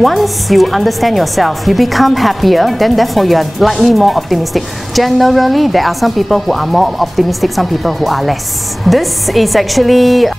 once you understand yourself, you become happier, then therefore you are likely more optimistic. Generally, there are some people who are more optimistic, some people who are less. This is actually uh,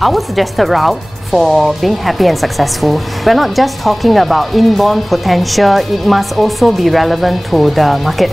our suggested route for being happy and successful. We're not just talking about inborn potential, it must also be relevant to the market.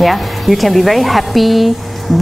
Yeah, you can be very happy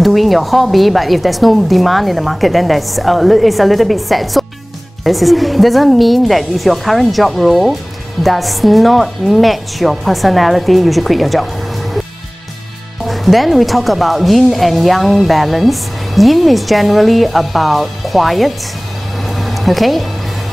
doing your hobby, but if there's no demand in the market, then there's a, it's a little bit sad. So this is, doesn't mean that if your current job role does not match your personality, you should quit your job. Then we talk about yin and yang balance. Yin is generally about quiet, okay?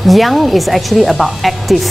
Yang is actually about active.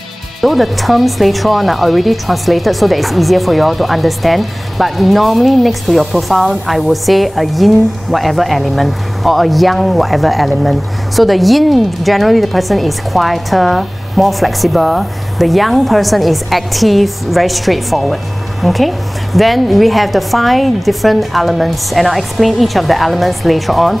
Though the terms later on are already translated so that it's easier for you all to understand, but normally next to your profile, I will say a yin whatever element or a yang whatever element. So the yin, generally the person is quieter, more flexible. The yang person is active, very straightforward. Okay, then we have the five different elements, and I'll explain each of the elements later on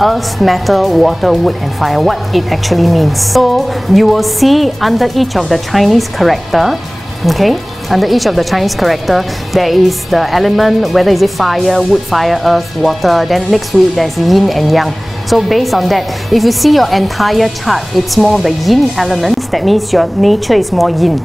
earth, metal, water, wood, and fire, what it actually means. So you will see under each of the Chinese character, okay, under each of the Chinese character, there is the element, whether is it fire, wood, fire, earth, water, then next it there's yin and yang. So based on that, if you see your entire chart, it's more the yin elements, that means your nature is more yin.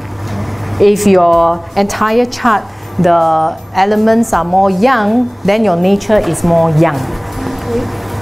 If your entire chart, the elements are more yang, then your nature is more yang.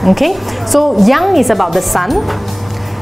Okay, so yang is about the sun,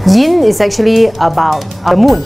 yin is actually about the moon.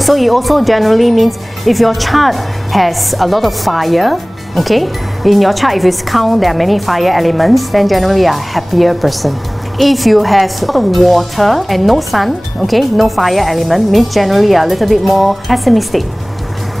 So it also generally means if your chart has a lot of fire, okay, in your chart if you count there are many fire elements, then generally you are a happier person. If you have a lot of water and no sun, okay, no fire element, means generally you are a little bit more pessimistic.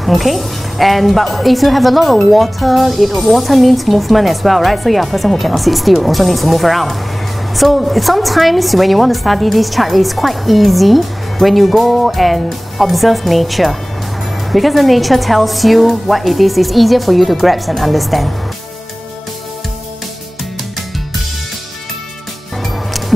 Okay, and but if you have a lot of water, it, water means movement as well, right? So you're a person who cannot sit still, also needs to move around. So sometimes when you want to study this chart, it's quite easy when you go and observe nature. Because the nature tells you what it is, it's easier for you to grasp and understand.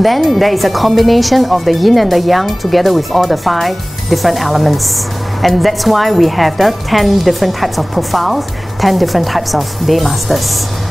Then there is a combination of the yin and the yang together with all the five different elements. And that's why we have the 10 different types of profiles, 10 different types of day masters.